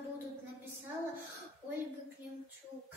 позабудут, написала Ольга Климчук.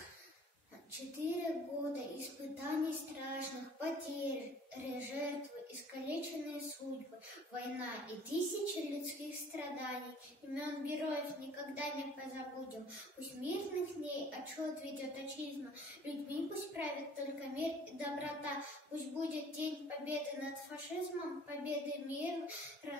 Четыре года испытаний страшных, потерь, жертвы, искалеченные судьбы, война и тысячи людских страданий. Имен героев никогда не позабудем. Пусть мирных дней отчет ведет отчизна. Людьми пусть правит только мир и доброта. Пусть будет день победы над фашизмом, победы мира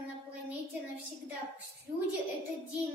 на планете навсегда. Пусть люди этот день.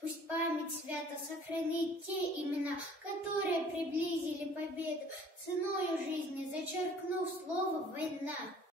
Пусть память свято сохранит те имена, которые приблизили победу ценою жизни, зачеркнув слово «война».